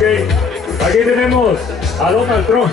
Ok, aquí tenemos a Donald Trump.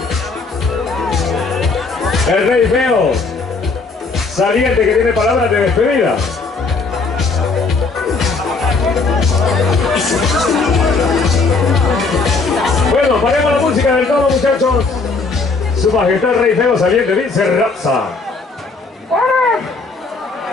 El rey feo. Saliente que tiene palabras de despedida. Bueno, paremos la música del todo, muchachos. Su majestad rey feo saliente, Vince Raza. ¡Hola!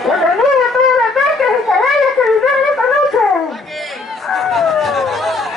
¡Bienvenido a todas las marcas y caballos que vinieron esta noche!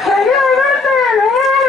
Quería verte a leer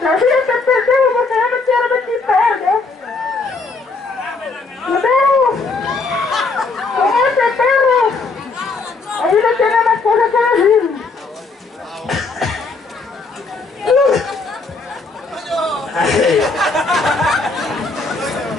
la vida que perdimos porque ya me quiero meter tarde. ¡Nos ¡Con este perro! Ahí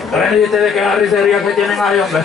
Bueno, y ustedes que la risería que tienen ahí, hombre.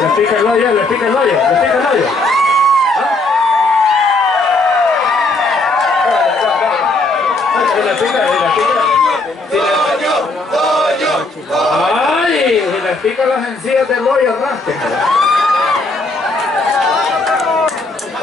Le pica el hoyo, le pica el hoyo, le pica el hoyo. ¡Ay! Si le pica las encías del hoyo, rasque.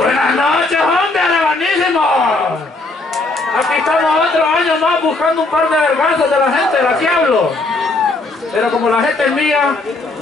Buenas noches, hombre, alevanísimo. Aquí estamos otro año más buscando un par de vergazos de la gente, de la que hablo. Pero como la gente es mía,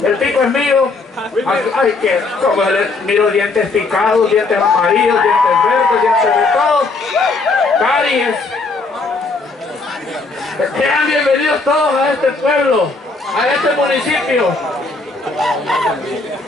el pico es mío, ay, que como le miro dientes picados, dientes amarillos, dientes verdes, dientes de todo, caries. Sean bienvenidos todos a este pueblo, a este municipio.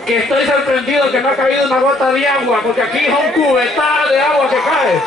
Que estoy sorprendido que no ha caído una gota de agua, porque aquí es un cubetal de agua que cae.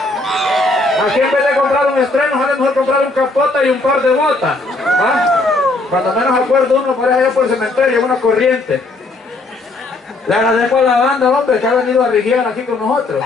Aquí en vez de comprar un estreno, sale mejor comprar un capote y un par de botas. ¿ah? Cuando menos acuerdo uno para allá por el cementerio, una corriente. Le agradezco a la banda, hombre, que ha venido a Rigión aquí con nosotros.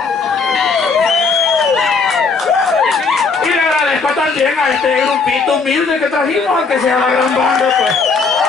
Y le agradezco también a este grupito humilde que trajimos, aunque sea la gran banda, pues.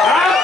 ¿Ah?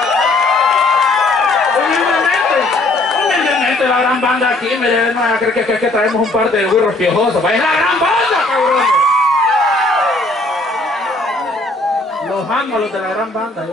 Humildemente, la gran banda aquí, me deben a creer que, que, que traemos un par de burros piojosos. Pues es la gran banda, cabrón. Los amo de la gran banda.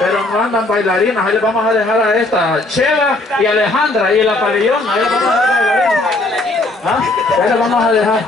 Pero no andan bailarinas, les vamos a dejar a esta Cheva y Alejandra y la Parillón, ahí les vamos a dejar. ¿Ah? Ahí les vamos a dejar.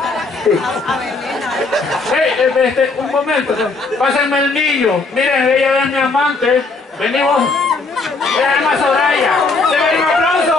Hey, este, un momento, pásenme el niño. Miren, ella es mi amante. Venimos. Es más Soraya. Deben un aplauso.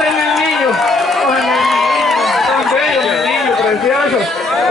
El niño. El niño. Tan bello, mi niño, precioso.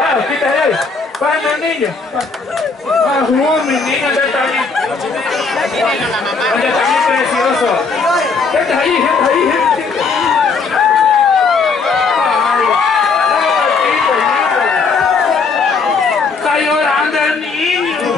Ah, quítese ahí. Pásenme el niño. Uh, mi niño, ¿dónde está bien? ¿Dónde está bien precioso? Gente ahí, gente ahí, gente. Está llorando el niño.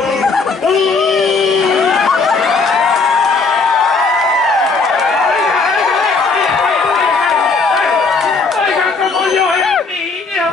Oigan cómo llora el niño.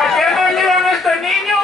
¿A qué no llevan a este niño?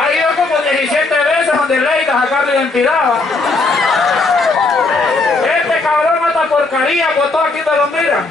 Ha ido como 17 veces donde Leida a sacar la identidad. Este cabrón mata porcaría, pues todo aquí te lo mira.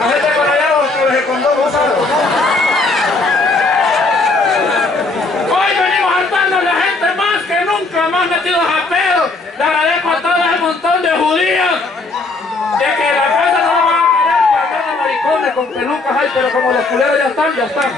La gente por allá los que con dos gozados. Hoy venimos hartando a la gente más que nunca, más metidos a pedo. Le agradezco a todo ese montón de judíos de que la casa no la van a querer andar de maricones con pelucas ahí, pero como los culeros ya están, ya están.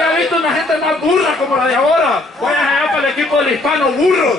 Había visto una gente más burra como la de ahora. Vayan allá para el equipo del hispano, burros.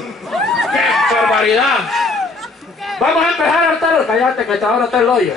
¡Qué barbaridad! Vamos a empezar a hartar. Cállate, que ahora está el hoyo.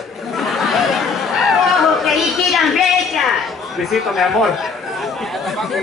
Ojo, que ahí tiran flechas. Visito, mi amor.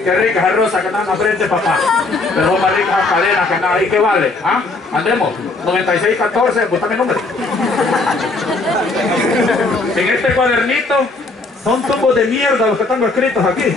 Qué rica esa rosa que está en la frente, papá. Pero más ricas esas cadenas que nada. ¿Y qué vale? ¿Ah? Andemos. 9614, busca mi número. En este cuadernito son tumbos de mierda los que están escritos aquí.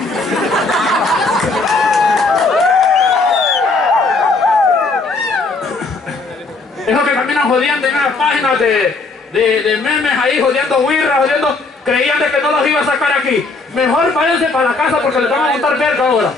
Esos que caminan jodiendo en unas páginas de, de, de memes ahí, jodiendo huirras, jodiendo, creían de que no los iba a sacar aquí. Mejor váyanse para la casa porque les van a montar verga ahora.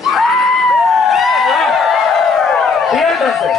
Siéntense.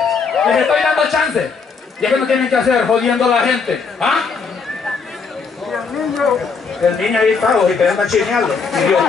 Les estoy dando chance. Ya que no tienen que hacer jodiendo a la gente. ¿Ah? El niño ahí está, y chineando. idiota.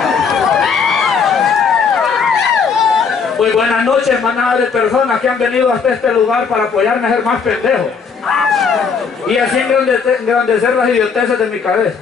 Muy buenas noches, manada de personas que han venido hasta este lugar para apoyarme a ser más pendejo. Y así engrandece- engrandecer las idioteces de mi cabeza.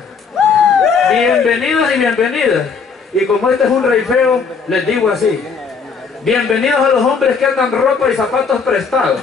Bienvenidos y bienvenidas. Y como este es un rey feo, les digo así. Bienvenidos a los hombres que andan ropa y zapatos prestados.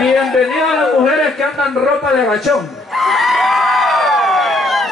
Bienvenidos a las mujeres que andan ropa de gachón.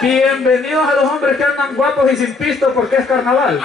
Bienvenidos a los hombres que andan guapos y sin pisto porque es carnaval.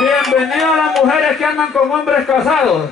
Bienvenidos a las mujeres que andan con hombres casados.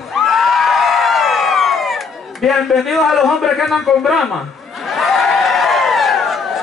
Bienvenidos a los hombres que andan con brama.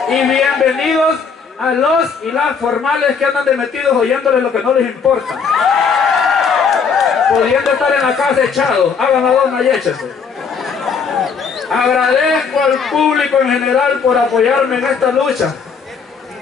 Y bienvenidos a los y las formales que andan de metidos oyéndoles lo que no les importa. Pudiendo estar en la casa echados. Hagan la dona y échense. Agradezco al público en general por apoyarme en esta lucha.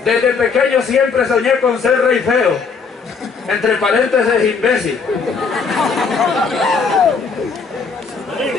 Desde pequeño siempre soñé con ser rey feo. Entre paréntesis, imbécil.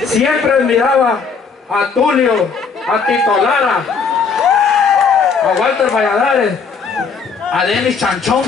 Siempre admiraba a Tulio, a Tito Lara, a Walter Valladares, a Denis Chanchón,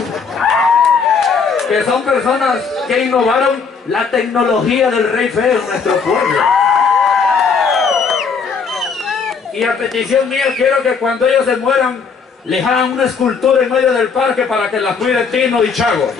que son personas que innovaron la tecnología del rey feo en nuestro pueblo. Y a petición mía quiero que cuando ellos se mueran les hagan una escultura en medio del parque para que la cuide Tino y Chago.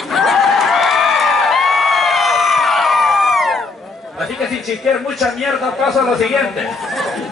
Así que sin chisquear mucha mierda paso a lo siguiente.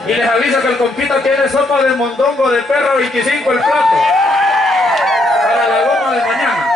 Y les aviso que el compita tiene sopa de mondongo de perro 25 el plato. Para la goma de mañana.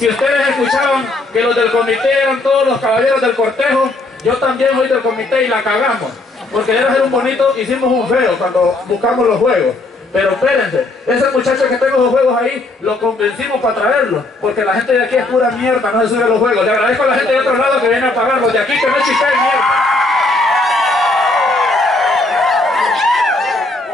Si ustedes escuchaban que los del comité eran todos los caballeros del cortejo, yo también soy del comité y la cagamos. Porque era ser un bonito, hicimos un feo cuando buscamos los juegos. Pero espérense, ese muchacho que tengo los juegos ahí, lo convencimos para traerlo. Porque la gente de aquí es pura mierda, no se sube a los juegos. Le agradezco a la gente de otro lado que viene a pagarlos. De aquí que no chisteen mierda.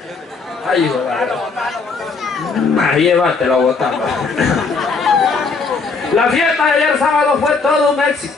Ay, llévate la botana. La fiesta de ayer sábado fue todo un éxito.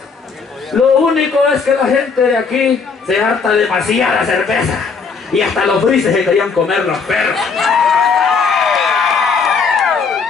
Lo único es que la gente de aquí se harta demasiada cerveza. Y hasta los frises se querían comer los perros.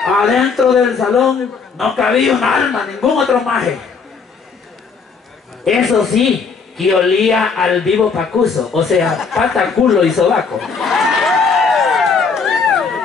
Adentro del salón no cabía un alma, ningún otro maje. Eso sí, que olía al vivo pacuso, o sea, pata, culo y sobaco.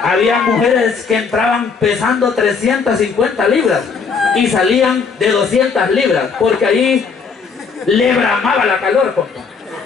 Había mujeres que entraban pesando 350 libras y salían de 200 libras, porque ahí le bramaba la calor.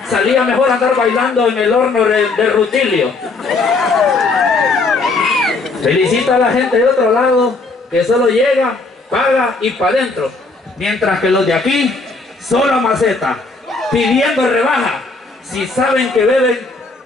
Salía mejor andar bailando en el horno de, de Rutilio. Felicito a la gente de otro lado que solo llega, paga y para adentro. Mientras que los de aquí, solo maceta, pidiendo rebaja. Si saben que beben,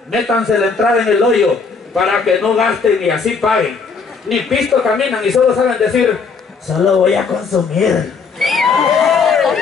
métanse la entrada en el hoyo para que no gasten y así paguen. Ni pisto caminan y solo saben decir, solo voy a consumir.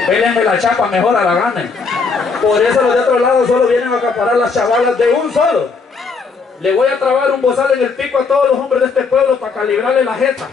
Pélenme la chapa, mejor a la gana. Por eso los de otro lado solo vienen a acaparar las chavalas de un solo. Le voy a trabar un bozal en el pico a todos los hombres de este pueblo para calibrarle la jeta.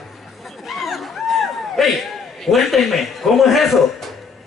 ¡Ey! Cuéntenme, ¿cómo es eso?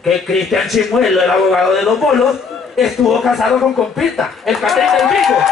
Que Cristian Chimuelo, el abogado de los bolos, estuvo casado con Compita, el catén del bico.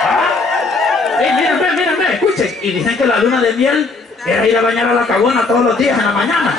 ¿Ah? ¡Ey, mírenme, mírenme, escuchen! Y dicen que la luna de miel era ir a bañar a la cagona todos los días en la mañana.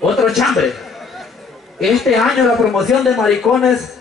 Otro chambre. Este año la promoción de maricones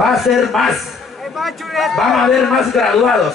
va a ser más. Van a haber más graduados.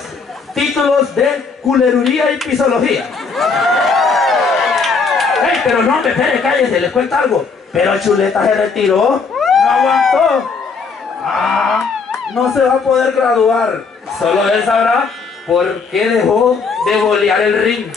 Títulos de culeruría y pisología. ¡Ey, pero no, me espere, cállese, les cuento algo. Pero Chuleta se retiró, no aguantó. Ah, no se va a poder graduar. Solo él sabrá por qué dejó de bolear el ring.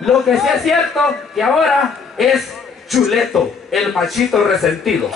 Lo que sí es cierto que ahora es Chuleto, el machito resentido.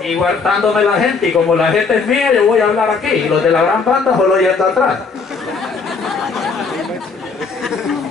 Sigo hartándome la gente y como la gente es mía, yo voy a hablar aquí. Y los de la gran banda solo yendo atrás.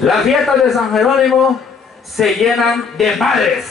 Las fiestas de San Jerónimo se llenan de madres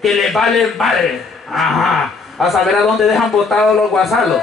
que les valen madre. Ajá. A saber a dónde dejan botados los guasalos.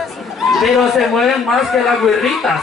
Pero se mueven más que las guirritas.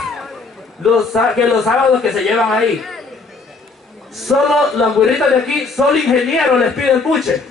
Los, que los sábados que se llevan ahí. Solo las güeritas de aquí, solo ingeniero les pide el buche.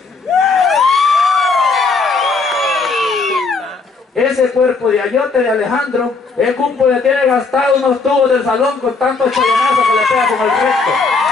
Ese cuerpo de ayote de Alejandro, el cumpo le tiene gastado unos tubos del salón con tantos cholonazos que le pega con el recto.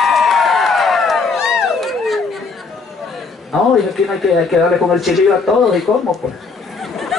No, y aquí no hay que, que darle con el chilillo a todos, ¿y cómo? Pues,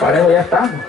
parejo ya estamos.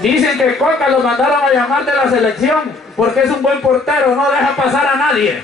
Dicen que Coca lo mandaron a llamar de la selección porque es un buen portero, no deja pasar a nadie.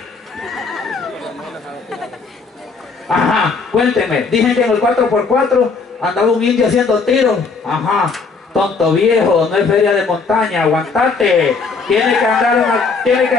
Ajá, cuéntenme, dicen que en el 4x4 andaba un indio haciendo tiros. Ajá, tonto viejo, no es feria de montaña, aguantate. Tiene que andar, tiene que,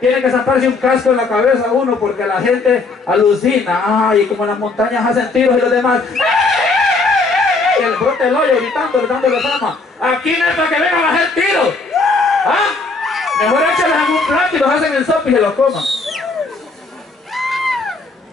tiene que zaparse un casco en la cabeza uno porque la gente alucina. Ajá, y como las montañas hacen tiros y los demás. Y el brote del hoyo gritando, dándole fama. Aquí no es para que vengan a hacer tiros. ¿Ah? Mejor échales en un plato y los hacen en sopa y se los coman.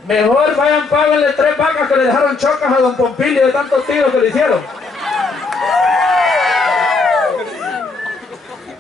Mejor vayan, páguenle tres vacas que le dejaron chocas a don Pompilio de tantos tiros que le hicieron.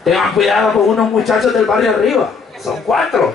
Tengan cuidado con unos muchachos del barrio arriba. Son cuatro.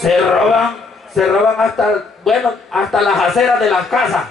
Se roban, se roban hasta, bueno, hasta las aceras de las casas.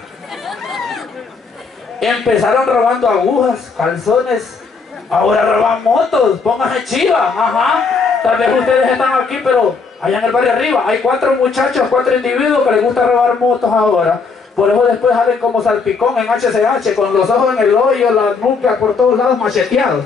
Empezaron robando agujas, calzones. Ahora roban motos. Pónganse chivas. Ajá. Tal vez ustedes están aquí, pero allá en el barrio arriba hay cuatro muchachos, cuatro individuos que les gusta robar motos ahora. Por eso después salen como salpicón en HCH, con los ojos en el hoyo, las nucas por todos lados macheteados.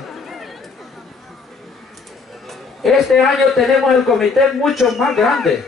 Este año tenemos el comité mucho más grande,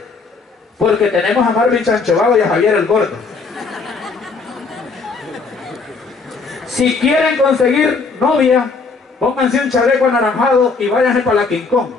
porque tenemos a Marvin Chanchovago y a Javier el Gordo. Si quieren conseguir novia, pónganse un chaleco anaranjado y váyanse para la King Kong.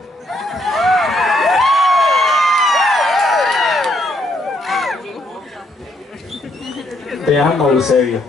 Te amo, Eusebio.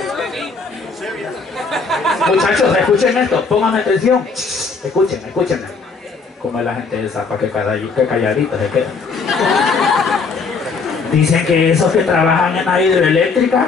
Muchachos, escuchen esto, pónganme atención. Escuchen, escuchen. Como es la gente de Zapa que, calladi- que calladita se quedan. Dicen que esos que trabajan en la hidroeléctrica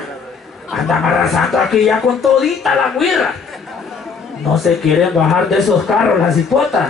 andan arrasando aquí ya con todita la guirra. No se quieren bajar de esos carros, las hipotas.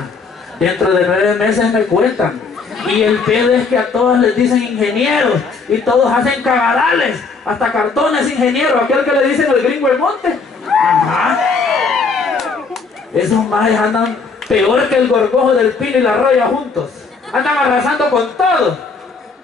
Dentro de nueve meses me cuentan. Y el pedo es que a todos les dicen ingenieros y todos hacen cagadales. Hasta cartones ingeniero, aquel que le dicen el gringo el monte. Ajá. Esos majes andan peor que el gorgojo del pino y la roya juntos. Andan arrasando con todo.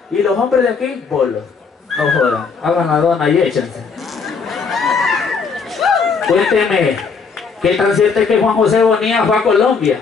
Y los hombres de aquí, bolos. No jodan, hagan la dona y échense. Cuénteme, ¿qué tan cierto es que Juan José Bonilla fue a Colombia?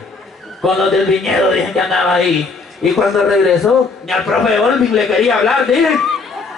Con los del viñedo, dicen que andaba ahí. Y cuando regresó, ni al profe Olvin le quería hablar, dicen.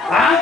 ¿Ah?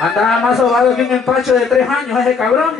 Andaba más sobado que un empacho de tres años ese cabrón.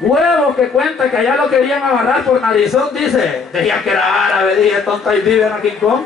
Huevos que cuenta que allá lo querían agarrar por narizón, dice. Decían que era árabe, dije, tonta y viven aquí Kong.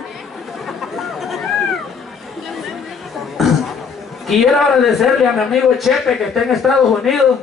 Quiero agradecerle a mi amigo Chepe que está en Estados Unidos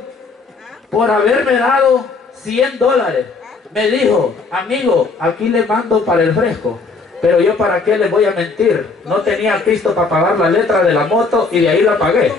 por haberme dado 100 dólares. Me dijo, amigo, aquí le mando para el fresco. Pero yo para qué les voy a mentir. No tenía pisto para pagar la letra de la moto y de ahí la pagué.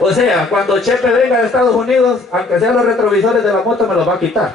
O sea, cuando Chepe venga de Estados Unidos, aunque sean los retrovisores de la moto, me los va a quitar.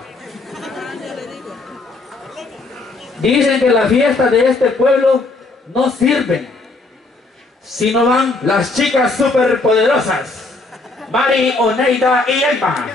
Dicen que las fiestas de este pueblo no sirven. Si no van las chicas superpoderosas. Mari, Oneida y Emma.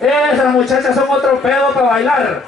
Esas muchachas son otro pedo para bailar.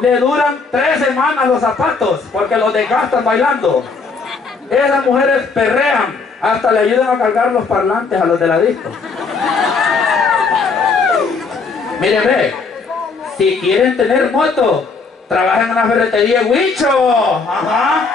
Le duran tres semanas los zapatos porque los desgastan bailando. Esas mujeres perrean, hasta le ayudan a cargar los parlantes a los de la disco. Miren, ve, si quieren tener moto, trabajen en una ferretería Huicho. Ajá.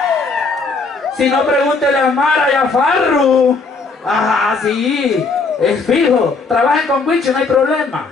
Si no, pregúntele a Mara y a Farru. Ajá, sí, es fijo. Trabajen con Huicho, no hay problema.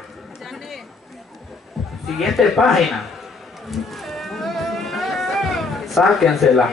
Siguiente página. Sáquensela.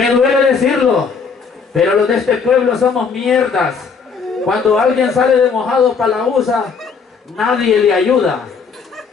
Me duele decirlo, pero los de este pueblo somos mierdas. Cuando alguien sale de mojado para la USA, nadie le ayuda.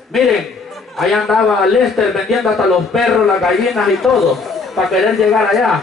Miren, ahí andaba Lester vendiendo hasta los perros, las gallinas y todo, para querer llegar allá.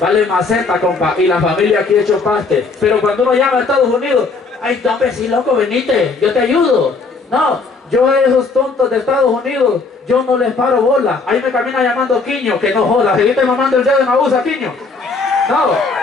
Vale maceta, compa, y la familia aquí hecho paste. Pero cuando uno llama a Estados Unidos, ay, no, sí, loco, venite, yo te ayudo. No, yo a esos tontos de Estados Unidos, yo no les paro bola. Ahí me camina llamando Quiño, que no joda. Seguiste mamando el dedo en la usa, Quiño. No.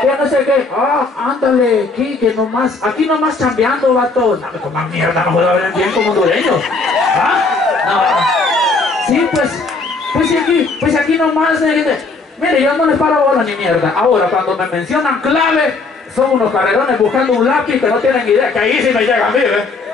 Que no sé qué. Ah, ándale, aquí, que nomás, aquí nomás chambeando, vato. No me coman mierda, no joda, hablen bien como hondureños. ¿Ah? No. Sí, pues, pues aquí, pues aquí nomás, mire, yo no les paro bola ni mierda. Ahora, cuando me mencionan clave, son unos carrerones buscando un lápiz que no tienen idea, que ahí sí me llega a mí, ¿ves?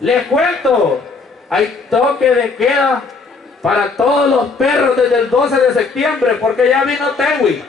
Les cuento, hay toque de queda para todos los perros desde el 12 de septiembre, porque ya vino Tewi.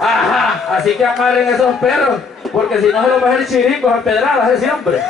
Ajá, así que amarren esos perros, porque si no se los va a hacer chiricos a pedradas ese hombre.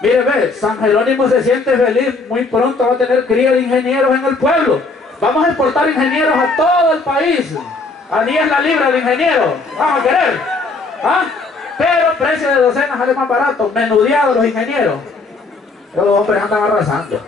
Mire, ve, San Jerónimo se siente feliz, muy pronto va a tener cría de ingenieros en el pueblo. Vamos a exportar ingenieros a todo el país. A 10 la libra de ingenieros. Vamos a querer. ¿Ah? Pero precio de docenas sale más barato. Menudeados los ingenieros. Los hombres andan arrasando.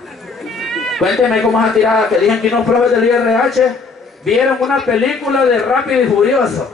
Cuénteme cómo es la tirada que dicen que unos profes del IRH vieron una película de Rápido y Furioso.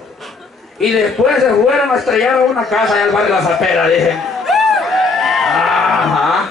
Y después se fueron a estrellar a una casa allá al barrio La Zapera, dicen. Ajá.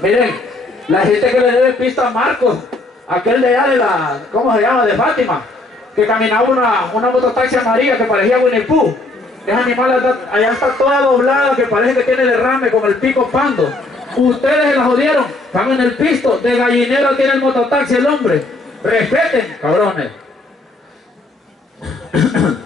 Miren, la gente que le debe pista a Marcos, aquel de allá de la, ¿cómo se llama? De Fátima, que caminaba una, una mototaxi amarilla que parecía Winnie Pooh. Esa animal allá, está toda doblada, que parece que tiene derrame con el pico pando. Ustedes se la jodieron, están en el pisto, de gallinero tiene el mototaxi el hombre. Respeten, cabrones.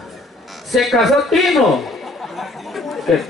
Se casó Tino.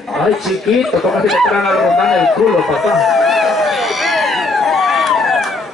Ay, chiquito, ¿cómo se te traen a rondar el culo, papá?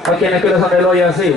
¿A quién es que le sale el hoyo así?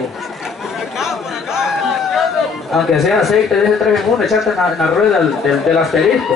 Aunque sea aceite, deje tres en uno, echate en la, rueda del, asterisco.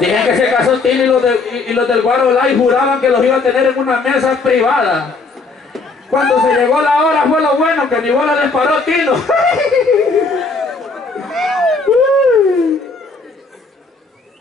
Dicen que se casó Tino y los, de- y- los del juraban que los iba a tener en una mesa privada. Cuando se llegó la hora fue lo bueno que mi bola les paró Tino.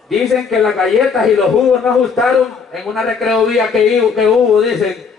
Dicen que las galletas y los jugos no ajustaron en una recreovía que, hu- que hubo, dicen.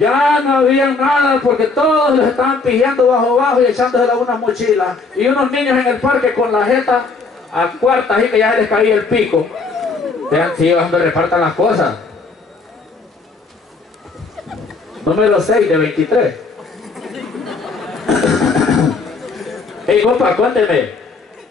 Ya no había nada porque todos los estaban pillando bajo bajo y echándose unas mochilas. Y unos niños en el parque con la jeta a cuarta, así que ya se les caía el pico. Vean, sí, donde repartan las cosas. Número 6 de 23. Hey, compa, cuénteme.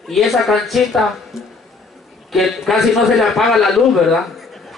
Y esa canchita que casi no se le apaga la luz, ¿verdad?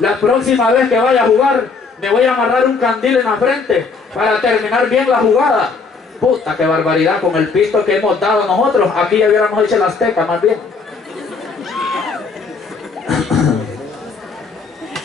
La próxima vez que vaya a jugar, me voy a amarrar un candil en la frente para terminar bien la jugada. Puta, qué barbaridad con el pisto que hemos dado nosotros. Aquí ya hubiéramos hecho la azteca más bien.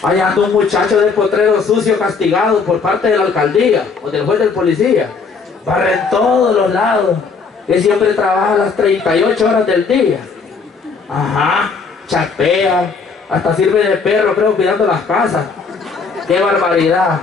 Ahí anda un muchacho de potrero sucio castigado por parte de la alcaldía o del juez del policía. Barre en todos los lados. Que siempre trabaja las 38 horas del día. Ajá, chapea, hasta sirve de perro, creo, cuidando las casas. ¡Qué barbaridad!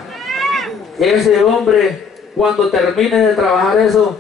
Ese hombre, cuando termine de trabajar eso,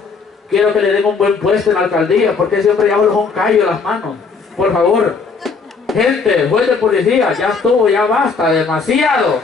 quiero que le den un buen puesto en la alcaldía, porque ese hombre ya voló un callo en las manos. Por favor, gente, juez de policía, ya estuvo, ya basta, demasiado.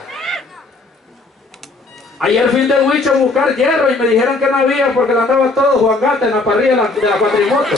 Ayer fui de Huicho a buscar hierro y me dijeron que no había porque le andaba todo Juan Gata en la parrilla de la, de la cuatrimoto.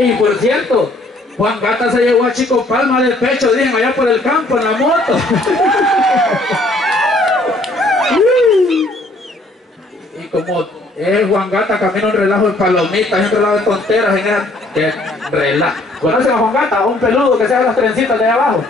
Y por cierto, Juan Gata se llevó a Chico Palma del pecho, dicen, allá por el campo, en la moto. y como es Juan Gata, camina un relajo de palomitas, un relajo de tonteras en esa que relajo. ¿Conocen a Juan Gata? Un peludo que se hace las trencitas de ahí abajo.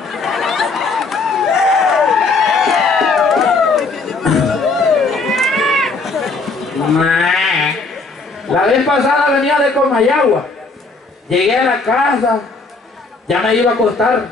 La vez pasada venía de Comayagua. Llegué a la casa, ya me iba a acostar,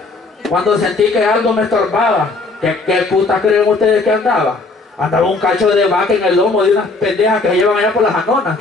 cuando sentí que algo me estorbaba. ¿Qué, qué puta creen ustedes que andaba? Andaba un cacho de vaca en el lomo de unas pendejas que llevan allá por las anonas.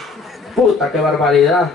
Puta, qué barbaridad.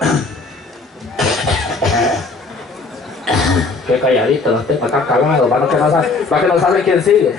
Qué calladito los tengo, están cagados, para que no para que no saben quién sigue.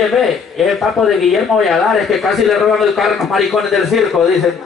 Y es el papo de Guillermo Valladares que casi le roban el carro a los maricones del circo, dicen.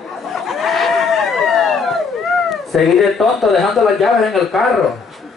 Seguir el tonto dejando las llaves en el carro.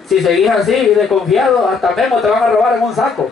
Si seguís así, desconfiado, hasta Memo te van a robar en un saco.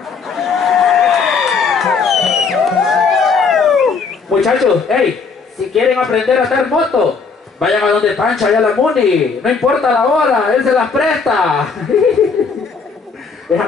Muchachos, hey, si quieren aprender a hacer moto, vayan a donde Pancho, allá la Muni. No importa la hora, él se las presta.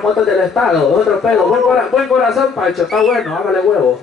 Moto es del Estado, otro pedo. Buen, cora- buen corazón, Pancho, está bueno, hágale huevo.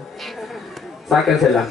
Sáquensela.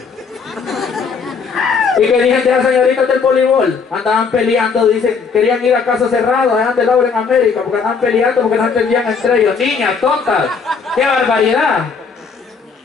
Y que dicen de las señoritas del voleibol, andaban peleando, dicen, querían ir a casa cerrada, dejan de Laura en América, porque andaban peleando porque no entendían entre ellos. Niñas, tontas, qué barbaridad.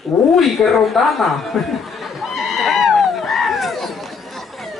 Uy, qué rondana.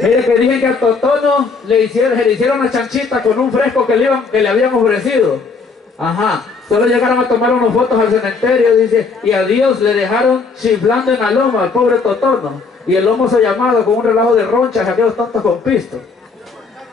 Mire que dije que a Totono le hicieron, le hicieron una chanchita con un fresco que le habían ofrecido. Ajá. Solo llegaron a tomar unas fotos al cementerio, dice, y a Dios le dejaron chiflando en la loma al pobre Totono. Y el lomo se llamado con un relajo de ronchas, aquellos tontos con pisto.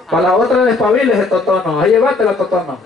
Para la otra despabiles de Totono, ahí llévatela Totono.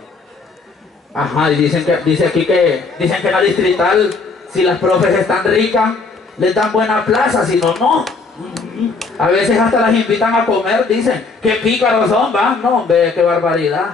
Ajá, y dicen que, dice aquí que, dicen que la distrital, si las profes están ricas, les dan buena plaza, si no, no. A veces hasta las invitan a comer, dicen, qué pícaros son, va, no, hombre, qué barbaridad.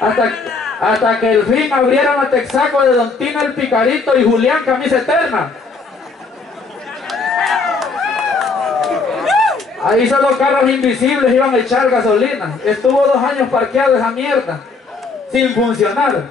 Hasta, hasta que el fin abrieron a Texaco de Don Tino el Picarito y Julián Camisa Eterna. Ahí solo carros invisibles iban a echar gasolina. Estuvo dos años parqueado esa mierda, sin funcionar.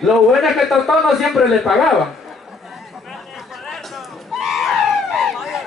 Lo bueno es que Totono siempre le pagaban.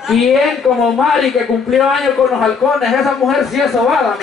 ¿Quién como Mari que cumplió años con los halcones? Esa mujer sí es sobada,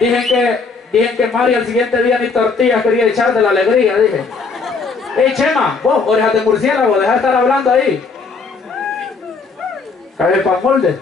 Dicen que, dicen que Mari al siguiente día ni tortillas quería echar de la alegría, dije. Ey, Chema, vos, orejas de murciélago, deja de estar hablando ahí. Cabe pa' molde.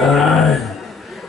Ay,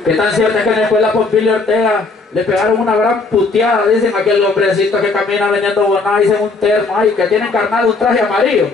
¿Qué tan cierto es que en la escuela Pompilio Ortega le pegaron una gran puteada? Dicen aquel hombrecito que camina vendiendo bonais en un termo, ay, que tiene encarnado un traje amarillo.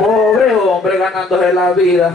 Pobre hombre ganándose la vida.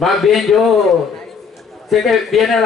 Más bien yo sé que viene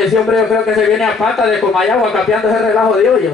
ese hombre yo creo que se viene a pata de Comayagua capeando ese relajo de hoyo.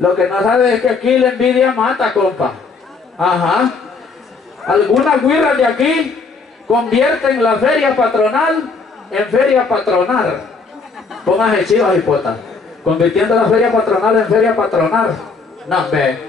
Lo que no sabe es que aquí la envidia mata, compa. Ajá. Algunas guirras de aquí convierten la feria patronal en feria patronal. Póngase chivas, hipota. Convirtiendo la feria patronal en feria patronal. No, ve.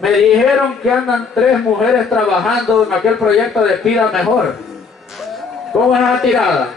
Me dijeron que andan tres mujeres trabajando en aquel proyecto de Pida Mejor. ¿Cómo es esa tirada?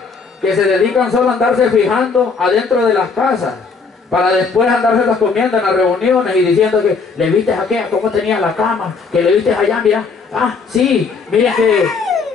Que se dedican solo a andarse fijando adentro de las casas para después andarse las comiendo en las reuniones y diciendo que le viste a aquella cómo tenía la cama, que le viste allá, mira, ah, sí, mira que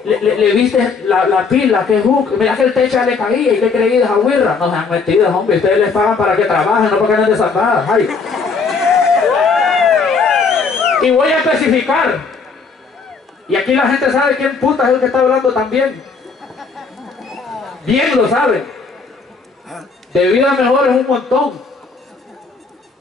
le, le- le viste la, la pila, que hook, mira que el techo le caía y que creí de huirra. No sean metidas, hombre, ustedes les pagan para que trabajen, no para que anden desampadas. Ay. Y voy a especificar. Y aquí la gente sabe quién puta es el que está hablando también. Bien lo saben. De vida mejor es un montón.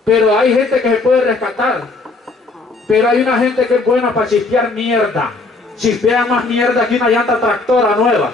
Pero hay gente que se puede rescatar. Pero hay una gente que es buena para chispear mierda. Chispea más mierda que una llanta tractora nueva.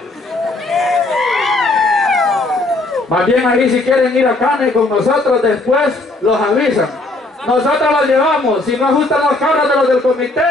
Más bien ahí si quieren ir a Cane con nosotros después los avisan. Nosotros los llevamos, si no ajustan los carros de los del comité,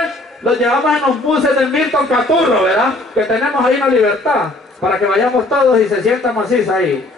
los llevamos en los buses de Milton Caturro, ¿verdad? Que tenemos ahí en la libertad, para que vayamos todos y se sienta maciza ahí.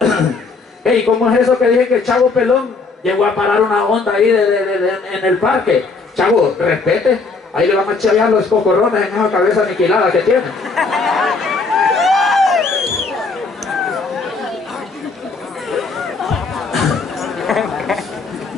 Ey, ¿cómo es eso que dije que Chavo Pelón llegó a parar una onda ahí en el parque? Chavo, respete, ahí le van a chavear los cocorrones en esa cabeza aniquilada que tiene.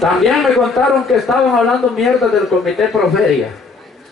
También me contaron que estaban hablando mierda del comité Proferia.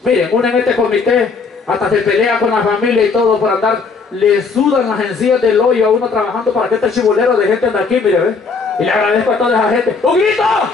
Miren, uno en este comité hasta se pelea con la familia y todo por andar, le sudan las encías del hoyo a uno trabajando para que este chibolero de gente ande aquí, mire, ¿ve? Y le agradezco a toda esa gente. ¡Huguito! A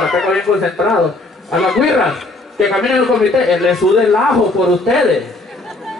los que tengo bien concentrados. A las guirras que caminan en el comité, eh, les sude el ajo por ustedes.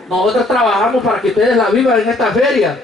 Nosotros trabajamos para que ustedes la vivan en esta feria.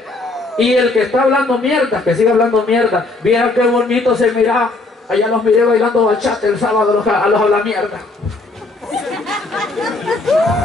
Y el que está hablando mierda, que siga hablando mierda, vieron qué bonito se mira. Allá los miré bailando bachata el sábado a los, a los habla mierda.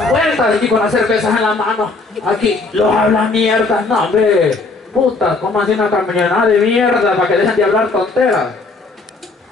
Vuelta aquí con las cervezas en la mano. Aquí, los habla mierda. No, hombre. Puta, ¿cómo así una camionada de mierda para que dejen de hablar tonteras?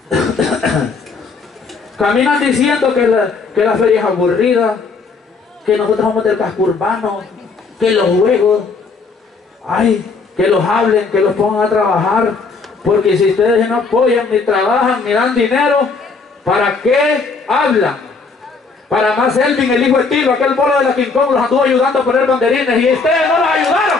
Caminan diciendo que la, que la feria es aburrida, que nosotros somos del casco urbano, que los juegos, ay, que los hablen, que los pongan a trabajar, porque si ustedes no apoyan, ni trabajan, ni dan dinero, ¿para qué hablan? Para más Elvin, el hijo de aquel bolo de la King Kong, los anduvo ayudando a poner banderines y ustedes no los ayudaron.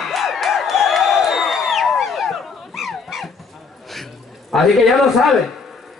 Así que ya lo saben.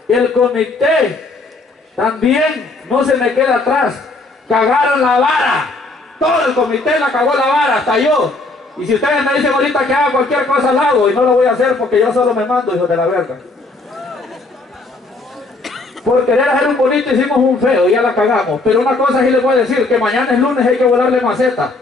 El comité también no se me queda atrás. Cagaron la vara. Todo el comité la cagó la vara, hasta yo. Y si ustedes me dicen ahorita que haga cualquier cosa al lado, y no lo voy a hacer porque yo solo me mando, hijo de la verga. Por querer hacer un bonito hicimos un feo y ya la cagamos. Pero una cosa sí les voy a decir, que mañana es lunes hay que volarle maceta.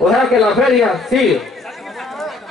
O sea que la feria sigue.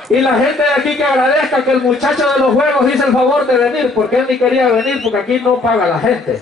Y la gente de aquí que agradezca que el muchacho de los juegos hizo el favor de venir, porque él ni quería venir, porque aquí no paga la gente.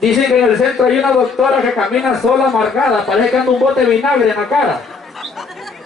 Dicen que en el centro hay una doctora que camina sola amargada, parece que anda un bote de vinagre en la cara.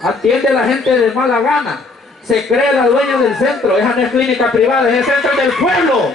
Atiende a la gente de mala gana. Se cree la dueña del centro, esa no es clínica privada, es el centro del pueblo.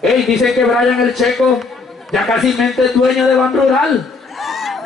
Ey, dicen que Brian el Checo ya casi mente es dueño de Ban Rural.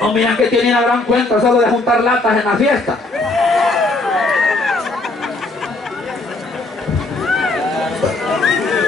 No miran que tiene una gran cuenta solo de juntar latas en la fiesta.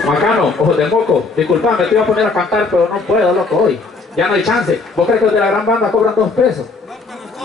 Macano, ojo de moco, disculpame, te iba a poner a cantar, pero no puedo, loco, hoy. Ya no hay chance. ¿Vos crees que los de la gran banda cobran dos pesos?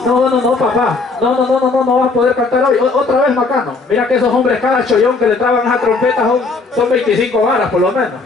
No, no, no, papá. No, no, no, no, no, no vas a poder cantar hoy. Otra vez, Macano. Mira que esos hombres, cada chollón que le traban esa trompeta son, son 25 varas, por lo menos.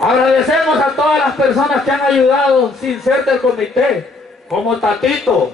Agradecemos a todas las personas que han ayudado sin ser del comité, como Tatito,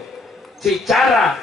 Chicharra,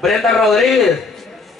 Brenda Rodríguez,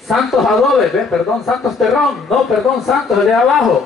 Santos Adobe, perdón, Santos Terrón, no, perdón, Santos, el de abajo.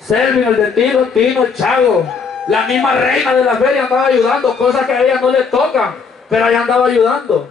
Selvin, el de Tino, Tino, Chago, la misma reina de la feria andaba ayudando, cosas que a ella no le tocan, pero ella andaba ayudando.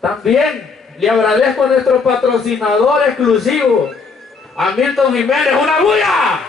También le agradezco a nuestro patrocinador exclusivo, a Milton Jiménez, ¡una bulla!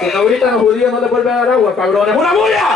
Si no gritan los judíos no les vuelven a dar agua, cabrones. ¡Una bulla!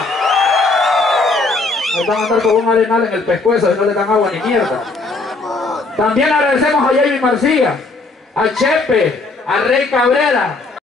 Ahí van a andar con un arenal en el pescuezo y no le dan agua ni mierda. También agradecemos a Jamie Marcía, a Chepe, a Rey Cabrera,